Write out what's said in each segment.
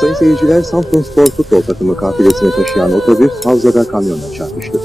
Sayın seyirciler, Samsun Spor futbol takımı kafilesini taşıyan otobüs Havza'da kamyonla çarpıştı.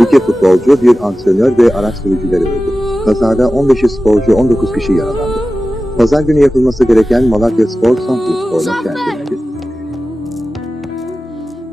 İki futbolcu, bir antrenör ve araç sürücüleri öldü. Kazada 15'i sporcu, 19 kişi yaralandı. Pazar günü yapılması gereken Malatya Spor, Samsun Spor'la şerhlendi.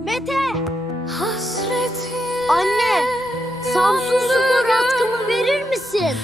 Mete! Anne! Samsun Spor atkımı verir misin?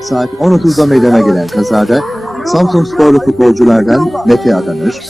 Saat 10.30'da meydana gelen kazada Samsun sporlu futbolculardan Mete Adanır,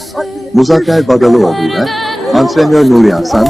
Muzaffer Badalıoğlu'yla antrenör Nuri Hasan,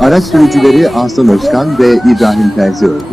araç sürücüleri Asım Özkan ve İbrahim Terzi öldü.